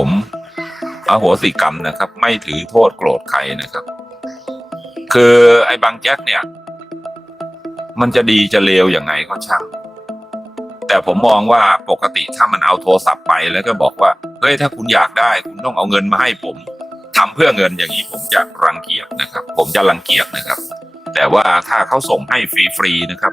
ผมอโหสิกรรมนะครับ ไม่ถือโทษโกรธใครนะครับ คือไอ้บางแจ็คเนี่ย มันจะดีจะเลวอย่างไงก็ช่าง แต่ผมมองว่าปกติถ้ามันเอาโทรศัพท์ไปแล้วก็บอกว่าเฮ้ยถ้าคุณอยากได้ คุณต้องเอาเงินมาให้ผมทำเพื่อเงินอย่างนี้ผมจะรังเกียจนะครับ ผมจะรังเกียจนะครับ แต่ว่าถ้าเขาส่งให้ฟรีๆนะครับ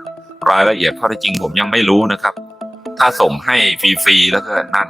รายละเอียดข้อเท็จจริงผมยังไม่รู้นะครับ ถ้าส่งให้ฟรีๆแล้วก็นั่น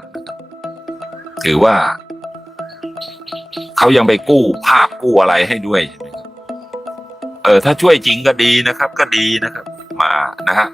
ถือว่า เขายังไปกู้ภาพกู้อะไรให้ด้วยใช่ไหมครับเออ ถ้าช่วยจริงก็ดีนะครับ ก็ดีนะครับ มานะฮะ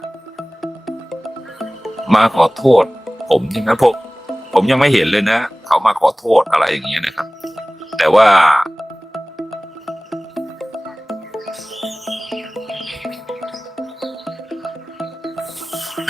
มาขอโทษ ผมใช่ไหมผมผมยังไม่เห็นเลยนะเขามาขอโทษอะไรอย่างเงี้ยนะครับ แต่ว่า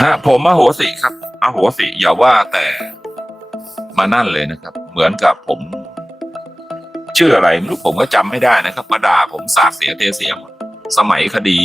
ฮะ ผมอโหสิครับอโหสิอย่าว่าแต่ มานั่นเลยนะครับ เหมือนกับผม ชื่ออะไรไม่รู้ผมก็จำไม่ได้นะครับมาด่าผมสาดเสียเทเสียหมดสมัยคดี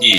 ที่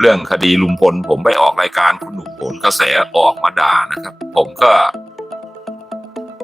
เรื่องคดีลุงพลผมไปออกรายการคุณหนุ่มผลกระแสออกมาด่านะครับ ผมก็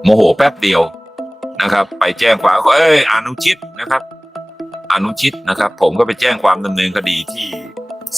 โมโหแป๊บเดียวนะครับ ไปแจ้งความเอ้ยอนุชิตนะครับ อนุชิตนะครับ ผมก็ไปแจ้งความดำเนินคดีที่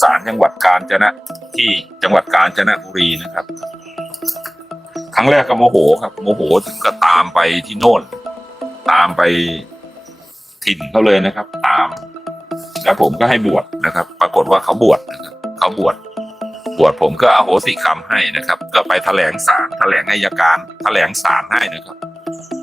ศาลจังหวัดกาญจนะที่จังหวัดกาญจนบุรีนะครับ ครั้งแรกก็โมโหครับ โมโหถึงก็ตามไปที่โน่น ตามไปถิ่นเขาเลยนะครับ ตาม แล้วผมก็ให้บวชนะครับ ปรากฏว่าเขาบวชนะครับเขาบวชบวชผมก็อโหสิกรรมให้นะครับ ก็ไปแถลงศาลแถลงอายการ แถลงศาลให้นะครับ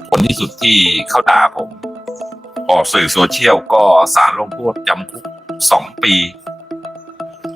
ผลที่สุดที่เขาด่าผม ออกสื่อโซเชียลก็ศาลลงโทษจำคุกสองปี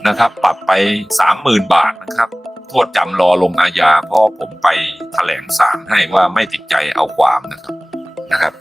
นะครับ ปรับไปสามหมื่นบาทนะครับ โทษจำรอลงอาญาเพราะผมไปแถลงศาลให้ว่าไม่ติดใจเอาความนะครับนะครับ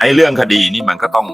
ไอ้เรื่องคดีนี่มันก็ต้อง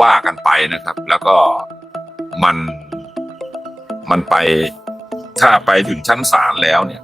ว่ากันไปนะครับ แล้วก็มันมันไปถ้าไปถึงชั้นศาลแล้วเนี่ย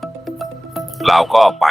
เราก็ไป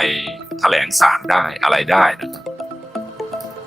แถลงศาลได้อะไรได้นะครับ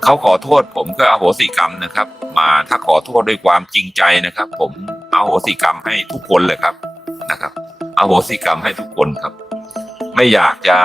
เขาขอโทษผมก็อโหสิกรรมนะครับ มาถ้าขอโทษด้วยความจริงใจนะครับ ผมเอโหสิกรรมให้ทุกคนเลยครับ นะครับอโหสิกรรมให้ทุกคนครับ ไม่อยากจะ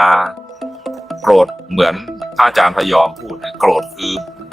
โกรธเหมือนพระอาจารย์พยอมพูดนะโกรธคือ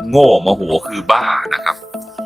โง่โมโหคือบ้านะครับ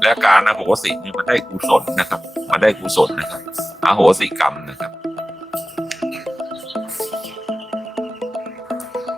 และการอโหสินี่มันได้กุศลนะครับ มันได้กุศลนะครับอโหสิกรรมนะครับ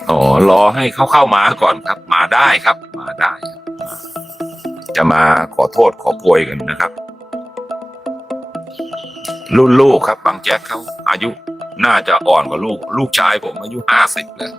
อ๋อรอให้เขาเข้ามาก่อนครับ มาได้ครับ มาได้จะมาขอโทษขอโพยกันนะครับ รุ่นลูกครับบางแจ๊กเขาอายุน่าจะอ่อนกว่าลูก ลูกชายผมอายุห้าสิบแล้ว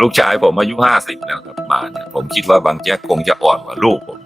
ลูกชายผมอายุห้าสิบแล้วครับมาเนี่ยผมคิดว่าบางแจ๊กคงจะอ่อนกว่าลูกผม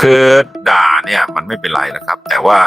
คือด่าเนี่ยมันไม่เป็นไรนะครับ แต่ว่า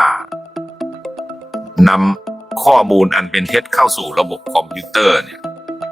นำข้อมูลอันเป็นเท็จเข้าสู่ระบบคอมพิวเตอร์เนี่ย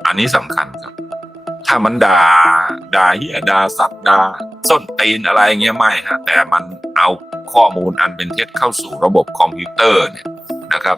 อันนี้สำคัญครับ ถ้ามันด่าด่าเหี้ยด่าสัตว์ด่าส้นตีนอะไรเงี้ยไม่ฮะแต่มันเอาข้อมูลอันเป็นเท็จเข้าสู่ระบบคอมพิวเตอร์เนี่ยนะครับ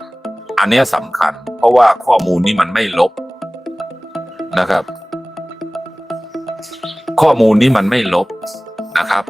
อันนี้สำคัญ เพราะว่าข้อมูลนี้มันไม่ลบนะครับ ข้อมูลนี้มันไม่ลบนะครับ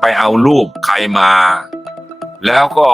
ไปเอารูปใครมา แล้วก็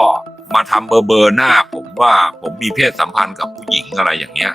มาทำเบอร์เบอร์หน้า ผมว่าผมมีเพศสัมพันธ์กับผู้หญิงอะไรอย่างเงี้ย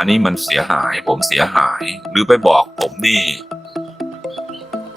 อันนี้มันเสียหายผมเสียหาย หรือไปบอกผมนี่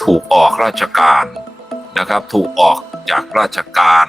ถูกออกราชการนะครับ ถูกออกจากราชการ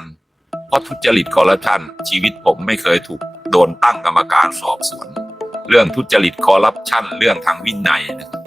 เพราะทุจริตคอร์รัปชันชีวิตผมไม่เคยถูกโดนตั้งกรรมการสอบสวน เรื่องทุจริตคอร์รัปชันเรื่องทางวินัยนะครับ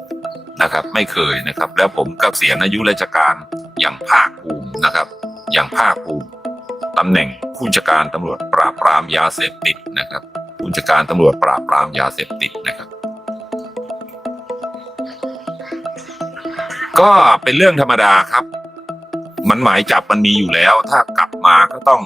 นะครับไม่เคยนะครับ แล้วผมก็เกษียอายุราชการอย่างภาคภูมินะครับ อย่างภาคภูมิตำแหน่งผู้จัดการตำรวจปราบปรามยาเสพติดนะครับ ผู้จัดการตำรวจปราบปรามยาเสพติดนะครับ ก็เป็นเรื่องธรรมดาครับ มันหมายจับมันมีอยู่แล้ว ถ้ากลับมาก็ต้อง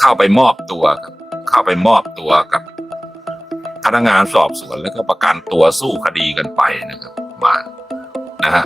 เข้าไปมอบตัวครับ เข้าไปมอบตัวกับพนักงานสอบสวนแล้วก็ประกันตัวสู้คดีกันไปนะครับ มานะฮะ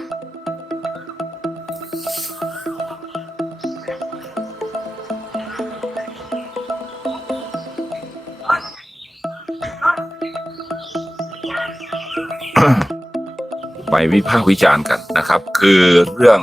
ไปวิพากษ์วิจารณ์กันนะครับ คือเรื่อง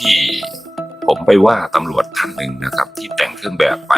ที่ผมไปว่าตำรวจท่านหนึ่งนะครับ ที่แต่งเครื่องแบบไป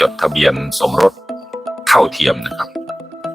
จดทะเบียนสมรสเท่าเทียมนะครับ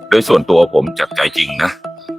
โดยส่วนตัวผมจากใจจริงนะ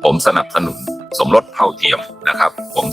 ผมสนับสนุนสมรสเท่าเทียมนะครับ ผม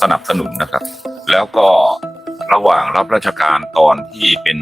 สนับสนุนนะครับ แล้วก็ระหว่างรับราชการตอนที่เป็น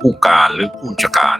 ผู้การหรือผู้จัดการ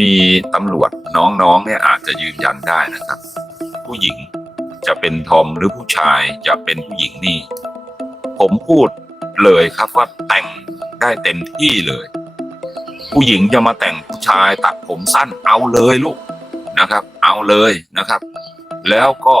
มีตำรวจ น้องๆเนี่ยอาจจะยืนยันได้นะครับ ผู้หญิงจะเป็นทอมหรือผู้ชายจะเป็นผู้หญิงนี่ ผมพูดเลยครับว่าแต่งได้เต็มที่เลย ผู้หญิงจะมาแต่งผู้ชายตัดผมสั้นเอาเลยลูกนะครับ เอาเลยนะครับ แล้วก็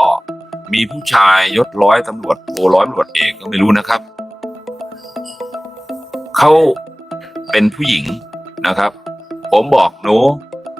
มีผู้ชายยศร้อยตำรวจโทร้อยตำรวจเอกก็ไม่รู้นะครับเขาเป็นผู้หญิงนะครับ ผมบอกหนู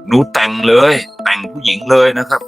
หนูแต่งเลย แต่งผู้หญิงเลยนะครับ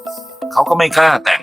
เขาก็ไม่กล้าแต่ง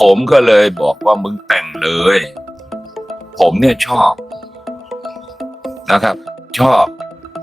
ผมก็เลยบอกว่ามึงแต่งเลย ผมเนี่ยชอบนะครับ ชอบ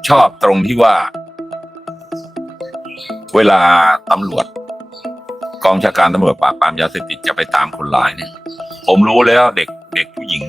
ชอบตรงที่ว่า เวลาตำรวจ กองชาการตำรวจปราบปรามยาเสพติดจะไปตามคนร้ายเนี่ย ผมรู้แล้วเด็กเด็กผู้หญิง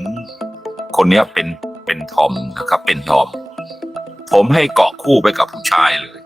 คนเนี้ยเป็นเป็นทอมนะครับ เป็นทอม ผมให้เกาะคู่ไปกับผู้ชายเลย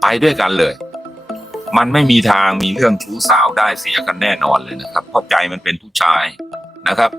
ไปด้วยกันเลย มันไม่มีทางมีเรื่องชู้สาวได้เสียกันแน่นอนเลยนะครับ เพราะใจมันเป็นผู้ชายนะครับ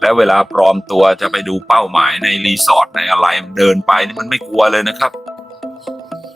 แล้วเวลาปลอมตัวจะไปดูเป้าหมายในรีสอร์ทในอะไรเดินไปนี่มันไม่กลัวเลยนะครับ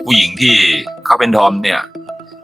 ผู้หญิงที่เขาเป็นทอมเนี่ย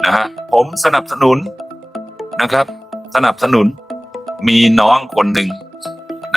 นะฮะผมสนับสนุนนะครับ สนับสนุนมีน้องคนหนึ่ง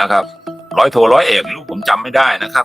นะครับ ร้อยโทร้อยเอกลูกผมจำไม่ได้นะครับ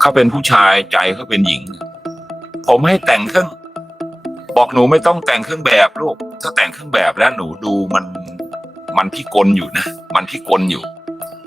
เขาเป็นผู้ชายใจเขาเป็นหญิง ผมให้แต่งเครื่อง บอกหนูไม่ต้องแต่งเครื่องแบบลูกถ้าแต่งเครื่องแบบแล้วหนูดูมันมันพิกลอยู่นะ มันพิกลอยู่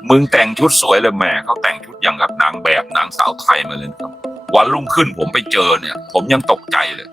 มึงแต่งชุดสวยเลยแหมเขาแต่งชุดอย่างกับนางแบบนางสาวไทยมาเลยครับ วันรุ่งขึ้นผมไปเจอเนี่ย ผมยังตกใจเลย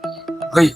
เฮ้ย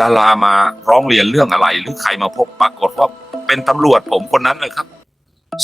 ดารามาร้องเรียนเรื่องอะไร หรือใครมาพบปรากฏว่าเป็นตำรวจผมคนนั้นเลยครับ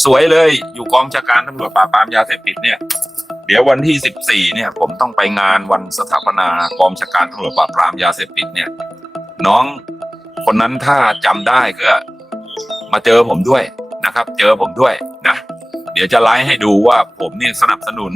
สวยเลยอยู่กองบัญชาการตำรวจปราบปรามยาเสพติดเนี่ย เดี๋ยววันที่สิบสี่เนี่ยผมต้องไปงานวันสถาปนากองชาการตำรวจปราบปรามยาเสพติดเนี่ย น้องคนนั้นถ้าจำได้ก็มาเจอผมด้วยนะครับ เจอผมด้วยนะ เดี๋ยวจะไลฟ์ให้ดูว่าผมเนี่ยสนับสนุน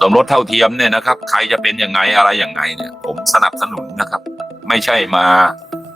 สมรสเท่าเทียมเนี่ยนะครับ ใครจะเป็นยังไงอะไรยังไงเนี่ย ผมสนับสนุนนะครับ ไม่ใช่มา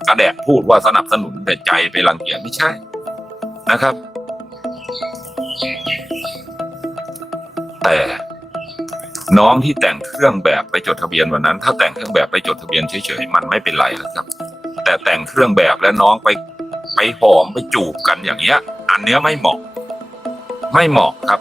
กระแดะพูดว่าสนับสนุนแต่ใจไปรังเกียจไม่ใช่นะครับ แต่น้องที่แต่งเครื่องแบบไปจดทะเบียนวันนั้น ถ้าแต่งเครื่องแบบไปจดทะเบียนเฉยๆมันไม่เป็นไรหรอกครับ แต่แต่งเครื่องแบบแล้วน้องไปไปหอมไปจูบกันอย่างเงี้ย อันเนี้ยไม่เหมาะ ไม่เหมาะครับ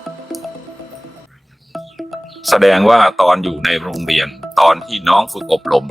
แสดงว่าตอนอยู่ในโรงเรียนตอนที่น้องฝึกอบรม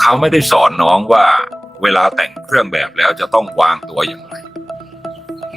เขาไม่ได้สอนน้องว่า เวลาแต่งเครื่องแบบแล้วจะต้องวางตัวอย่างไร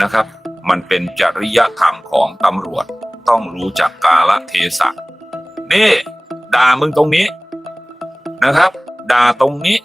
นะครับ มันเป็นจริยธรรมของตำรวจ ต้องรู้จักกาลเทศะนี่ด่ามึงตรงนี้นะครับ ด่าตรงนี้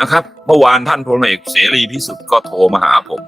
นะครับ เมื่อวานท่านพลเอกเสรีพิสุทธิ์ก็โทรมาหาผม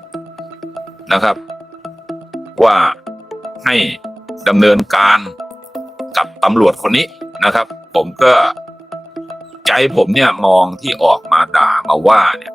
นะครับ ว่าให้ดำเนินการกับตำรวจคนนี้นะครับ ผมก็ใจผมเนี่ยมองที่ออกมาด่ามาว่าเนี่ย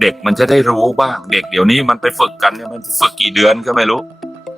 เด็กมันจะได้รู้บ้าง เด็กเดี๋ยวนี้มันไปฝึกกันเนี่ยมันฝึกกี่เดือนก็ไม่รู้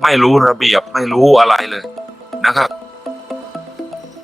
ไม่รู้ระเบียบไม่รู้อะไรเลยนะครับ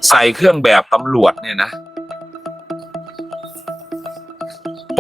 ใส่เครื่องแบบตำรวจเนี่ยนะ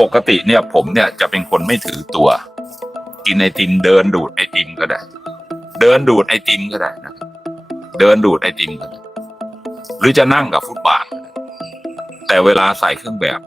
ปกติเนี่ย ผมเนี่ยจะเป็นคนไม่ถือตัว กินไอติมเดินดูดไอติมก็ได้ เดินดูดไอติมก็ได้นะครับเดินดูดไอติมก็ได้หรือจะนั่งกับฟุตบาทแต่เวลาใส่เครื่องแบบ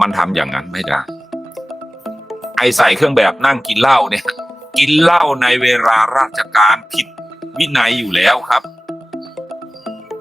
มันทำอย่างนั้นไม่ได้ ไอใส่เครื่องแบบนั่งกินเหล้าเนี่ย กินเหล้าในเวลาราชการผิดวินัยอยู่แล้วครับ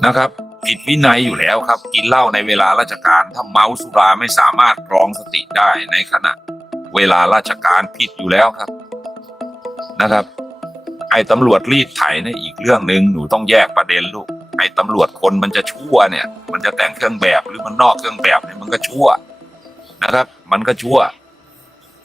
นะครับผิดวินัยอยู่แล้วครับ กินเหล้าในเวลาราชการถ้าเมาสุราไม่สามารถกรองสติได้ในขณะ เวลาราชการผิดอยู่แล้วครับนะครับ ไอ้ตำรวจรีดไถเนี่ยอีกเรื่องหนึ่งหนูต้องแยกประเด็นลูกไอ้ตำรวจคนมันจะชั่วเนี่ย มันจะแต่งเครื่องแบบหรือมันนอกเครื่องแบบเนี่ยมันก็ชั่วนะครับ มันก็ชั่ว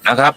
นะครับ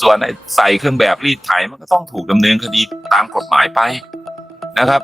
ส่วนไอ้ใส่เครื่องแบบรีดไถมันก็ต้องถูกดำเนินคดีตามกฎหมายไปนะครับ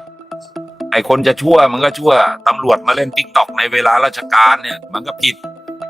ไอ้คนจะชั่วมันก็ชั่วตำรวจมาเล่นติ๊กตอกในเวลาราชการเนี่ยมันก็ผิด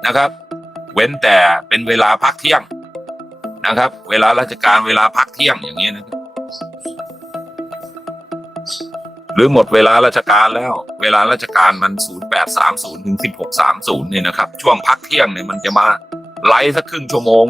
นะครับ เว้นแต่เป็นเวลาพักเที่ยงนะครับ เวลาราชการเวลาพักเที่ยงอย่างนี้ยนะครับหรือหมดเวลาราชการแล้ว เวลาราชการมัน 0830ถึง1630เนี่ยนะครับ ช่วงพักเที่ยงเนี่ยมันจะมาไลฟ์สักครึ่งชั่วโมง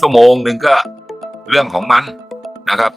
ชั่วโมงหนึ่งก็เรื่องของมันนะครับ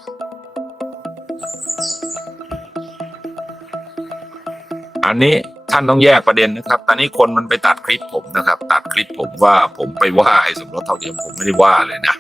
อันนี้ท่านต้องแยกประเด็นนะครับ ตอนนี้คนมันไปตัดคลิปผมนะครับ ตัดคลิปผมว่าผมไปว่าไอ้สมรสเท่าเทียมผมไม่ได้ว่าเลยนะ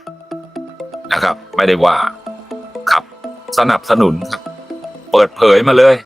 นะครับ ไม่ได้ว่าครับ สนับสนุนครับ เปิดเผยมาเลย